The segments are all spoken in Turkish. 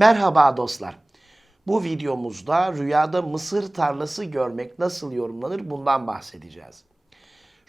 Merhaba dostlar. Bu videomuzda rüyada mısır tarlası görmek nasıl yorumlanır bundan bahsedeceğiz.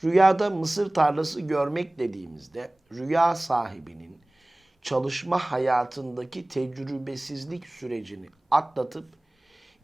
Rüyada mısır tarlası görmek dediğimizde rüya sahibinin çalışma hayatındaki tecrübesizlik sürecini atlatıp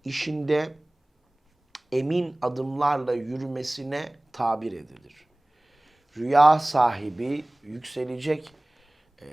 işinde emin adımlarla yürümesine tabir edilir. Rüya sahibi yükselecek e,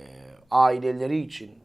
aileleri için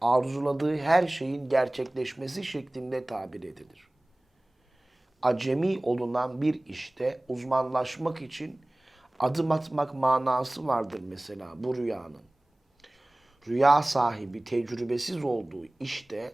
arzuladığı her şeyin gerçekleşmesi şeklinde tabir edilir. Acemi olunan bir işte uzmanlaşmak için adım atmak manası vardır mesela bu rüyanın. Rüya sahibi tecrübesiz olduğu işte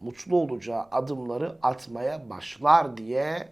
mutlu olacağı adımları atmaya başlar diye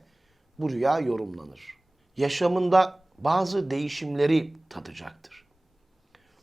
bu rüya yorumlanır. Yaşamında bazı değişimleri tadacaktır.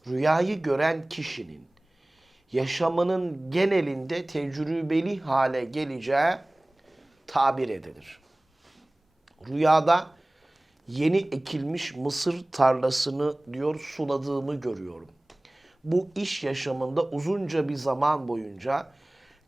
Rüyayı gören kişinin yaşamının genelinde tecrübeli hale geleceği tabir edilir. Rüyada yeni ekilmiş mısır tarlasını diyor suladığımı görüyorum. Bu iş yaşamında uzunca bir zaman boyunca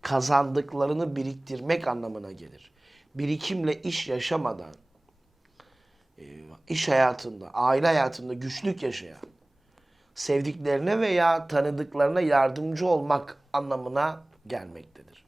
kazandıklarını biriktirmek anlamına gelir. Birikimle iş yaşamadan e, iş hayatında, aile hayatında güçlük yaşayan, sevdiklerine veya tanıdıklarına yardımcı olmak anlamına gelmektedir.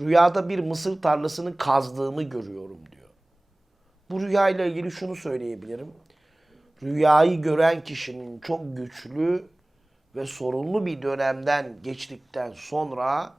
Rüyada bir mısır tarlasını kazdığımı görüyorum diyor. Bu rüyayla ilgili şunu söyleyebilirim. Rüyayı gören kişinin çok güçlü ve sorunlu bir dönemden geçtikten sonra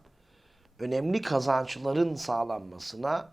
önemli kazançların sağlanmasına,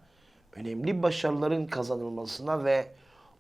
önemli başarıların kazanılmasına ve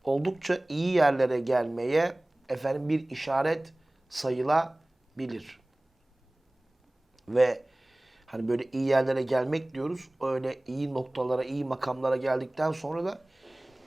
oldukça iyi yerlere gelmeye efendim bir işaret sayılabilir. Ve hani böyle iyi yerlere gelmek diyoruz. Öyle iyi noktalara, iyi makamlara geldikten sonra da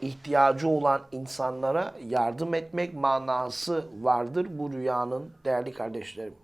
ihtiyacı olan insanlara yardım etmek manası vardır bu rüyanın değerli kardeşlerim.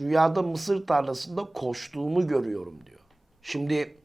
Rüyada mısır tarlasında koştuğumu görüyorum diyor. Şimdi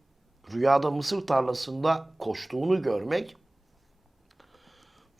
rüyada mısır tarlasında koştuğunu görmek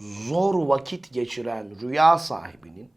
zor vakit geçiren rüya sahibinin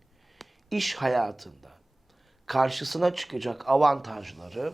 iş hayatında karşısına çıkacak avantajları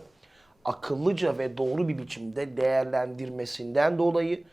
akıllıca ve doğru bir biçimde değerlendirmesinden dolayı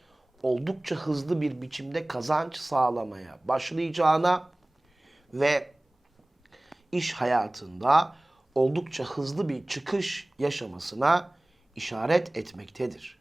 oldukça hızlı bir biçimde kazanç sağlamaya başlayacağına ve iş hayatında oldukça hızlı bir çıkış yaşamasına işaret etmektedir.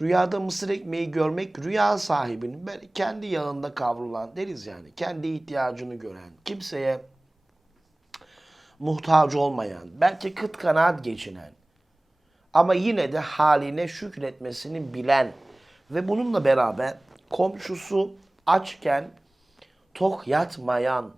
Rüyada mısır ekmeği görmek rüya sahibinin kendi yanında kavrulan deriz yani. Kendi ihtiyacını gören, kimseye muhtaç olmayan, belki kıt kanaat geçinen ama yine de haline şükretmesini bilen ve bununla beraber komşusu açken tok yatmayan,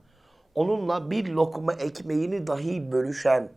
onunla bir lokma ekmeğini dahi bölüşen,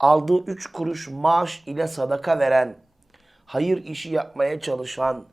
aldığı üç kuruş maaş ile sadaka veren, hayır işi yapmaya çalışan,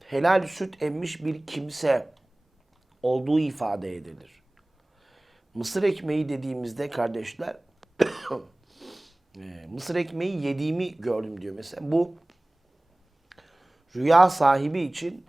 helal süt emmiş bir kimse olduğu ifade edilir. Mısır ekmeği dediğimizde kardeşler, e, mısır ekmeği yediğimi gördüm diyor mesela. Bu rüya sahibi için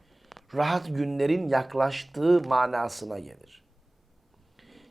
rahat günlerin yaklaştığı manasına gelir.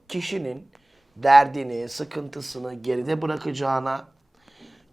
Kişinin derdini, sıkıntısını geride bırakacağına,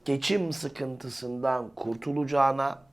geçim sıkıntısından kurtulacağına,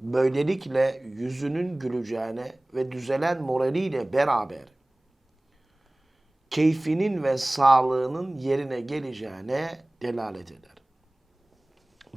böylelikle yüzünün güleceğine ve düzelen moraliyle beraber keyfinin ve sağlığının yerine geleceğine delalet eder.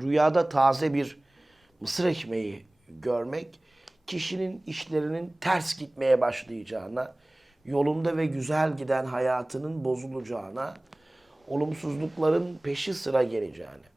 Rüyada taze bir mısır ekmeği görmek kişinin işlerinin ters gitmeye başlayacağına, yolunda ve güzel giden hayatının bozulacağına, olumsuzlukların peşi sıra geleceğine,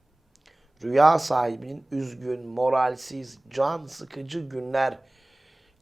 rüya sahibinin üzgün, moralsiz, can sıkıcı günler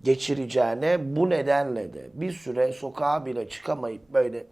geçireceğine bu nedenle de bir süre sokağa bile çıkamayıp böyle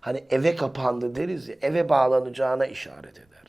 hani eve kapandı deriz ya eve bağlanacağına işaret eder.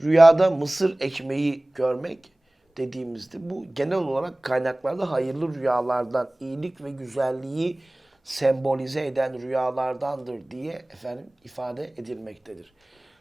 Rüyada mısır ekmeği görmek dediğimizde bu genel olarak kaynaklarda hayırlı rüyalardan, iyilik ve güzelliği sembolize eden rüyalardandır diye efendim ifade edilmektedir.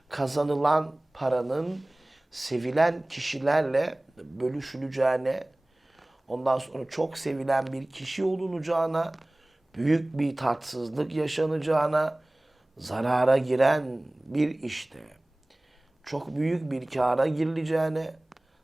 Kazanılan paranın sevilen kişilerle bölüşüleceğine, ondan sonra çok sevilen bir kişi olunacağına, büyük bir tatsızlık yaşanacağına, zarara giren bir işte çok büyük bir kâra girileceğine,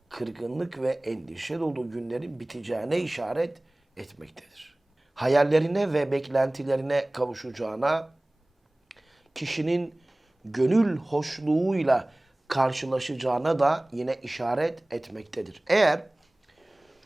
kırgınlık ve endişe dolu günlerin biteceğine işaret etmektedir. Hayallerine ve beklentilerine kavuşacağına, kişinin gönül hoşluğuyla karşılaşacağına da yine işaret etmektedir. Eğer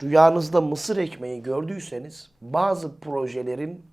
rüyanızda mısır ekmeği gördüyseniz bazı projelerin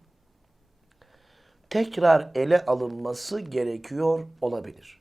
tekrar ele alınması gerekiyor olabilir.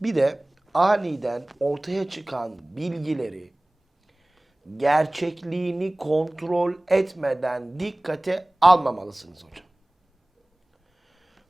Bir de aniden ortaya çıkan bilgileri gerçekliğini kontrol etmeden dikkate almamalısınız hocam.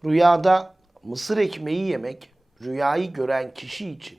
Rüyada mısır ekmeği yemek rüyayı gören kişi için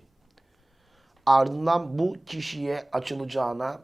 ardından bu kişiye açılacağına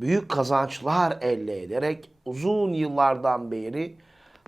büyük kazançlar elde ederek uzun yıllardan beri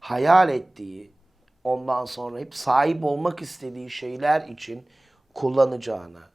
hayal ettiği, ondan sonra hep sahip olmak istediği şeyler için kullanacağına,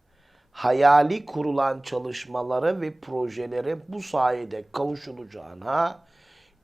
hayali kurulan çalışmalara ve projelere bu sayede kavuşulacağına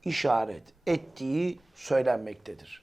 işaret ettiği söylenmektedir.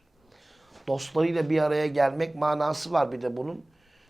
Dostlarıyla bir araya gelmek manası var bir de bunun.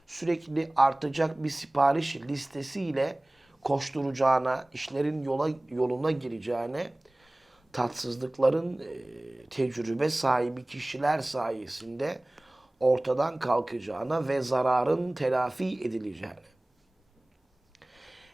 Sürekli artacak bir sipariş listesiyle koşturacağına, işlerin yola yoluna gireceğine, tatsızlıkların e, tecrübe sahibi kişiler sayesinde ortadan kalkacağına ve zararın telafi edileceğine.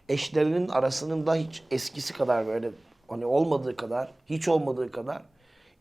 Eşlerinin arasının da hiç eskisi kadar böyle hani olmadığı kadar, hiç olmadığı kadar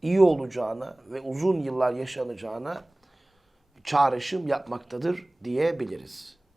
iyi olacağına ve uzun yıllar yaşanacağına çağrışım yapmaktadır diyebiliriz.